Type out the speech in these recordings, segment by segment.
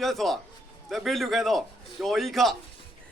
မြတ်စွာလက်ပေးလူခဲသောကျော်ဤခ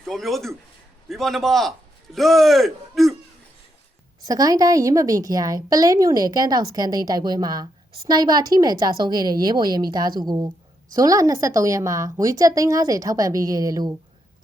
ကျော်မျိုးသူမိဘနှစ်ပါးလေးပြုစကိုင်းတိုင်းရင်းမပင်ခရိုင်ပလဲမြို့နယ်ကန်းတောင်စကန်သိန်းတိုက်ပွဲမှာစနိုက်ပါထိမှန်ကြာဆုံးခဲ့တဲ့ရဲဘော်ရဲမိသားစုကိုဇွန်လ23ရက်မှာငွေကျပ်350ထောက်ပံ့ပေးခဲ့တယ်လို့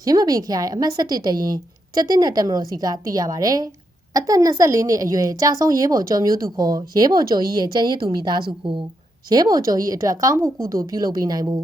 ရင်းမပင်ခရိုင်အမှတ်7တရင်ကျက်တင်တဲ့တမတော်စီကသိရပါဗျ။အသက်24နှစ်အရွယ်ကြာဆုံးရဲဘော်ကျော်မျိုးသူခေါ်ရဲဘော်ကျော်ကြီးရဲ့ကျန်ရည်သူမိသားစုကိုရဲဘော်ကျော်ကြီးအတွက်ကောင်းမှုကုသိုလ်ပြုလုပ်ပေးနိုင်မှု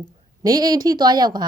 နေအိမ်ထိသွားရောက်က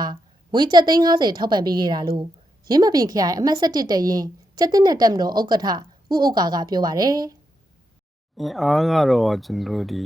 ငွေကျပ်350ထောက်ပံ့ပေးခဲ့တာလို့ရင်းမပင်ခရိုင်အမှတ်7တရင်ကျက်တင်တဲ့တမတော်ဥက္ကဋ္ဌဦးဥက္ကာကပြောပါတယ်။အင်းအားကတော့ကျွန်တော်တို့ဒီ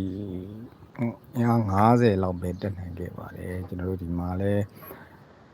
ဟိုအင်အား90လောက်ပဲတက်နိုင်ခဲ့ပါတယ်ကျွန်တော်တို့ဒီမှာလဲ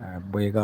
အဲပွဲက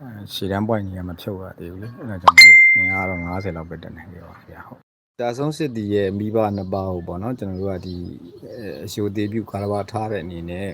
အဲရှေ့တန်းပွိုင်ကြီးကမဖြုတ်ရသေးဘူးလေအဲဒါကြောင့်မလို့အင်အားတော့90လောက်ပဲတက်နိုင်ခဲ့ပါဗျာဟုတ်ဒါဆုံးစစ်တီရဲ့မိဘနှစ်ပါးဟုတ်ပေါ့နော်ကျွန်တော်တို့ကဒီအဲအရှိုသေးပြုကာရဘာထားတဲ့အနေနဲ့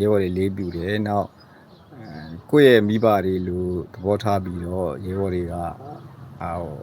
ရဲဘော်တွေလေးပြူတယ်နောက်အဲကိုယ့်ရဲ့မိဘတွေလို့သဘောထားပြီးတော့ရဲဘော်တွေကအာဟို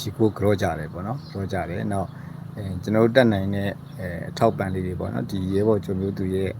ရှိကိုကြောကြတယ်ပေါ့နော်ကြောကြတယ်နောက်အဲကျွန်တော်တို့တက်နိုင်တဲ့အဲအထောက်ပံ့လေးတွေပေါ့နော်ဒီရဲဘော်ချုံမျိုးသူရဲ့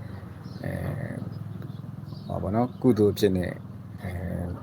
အဲဟောပေါ့နော်ကုသိုလ်ဖြစ်နေအဲ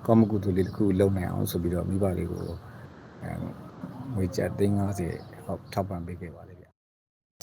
ကောင်းမှုကုသိုလ်လေးတစ်ခုလုပ်နိုင်အောင်ဆိုပြီးတော့မိဘတွေကိုအဲငွေကျပ်350ဟုတ်ထောက်ပံ့ပေးခဲ့ပါလေဗျ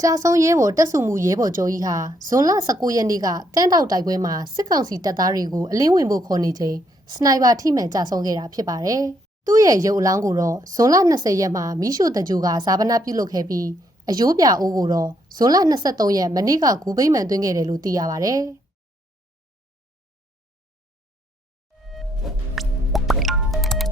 ကြာဆုံးရဲဘော်တက်စုမှုရဲဘော်ကျော်ကြီးဟာဇွန်လ19ရက်နေ့ကကန်းတောက်တိုက်ပွဲမှာစစ်ကောင်စီတပ်သားတွေကိုအလင်းဝင်ဖို့ခေါ်နေချိန်စနိုက်ပါထိမှန်ကြာဆုံးခဲ့တာဖြစ်ပါတယ်။သူ့ရဲ့ရုပ်အလောင်းကိုတော့ဇွန်လ20ရက်မှာမိရှုတကြိုကဇာပနာပြုလုပ်ခဲ့ပြီးအယိုးပြအိုးကိုတော့ဇွန်လ23ရက်မနေ့ကဂူပိမှန်သွင်းခဲ့တယ်လို့သိရပါတယ်။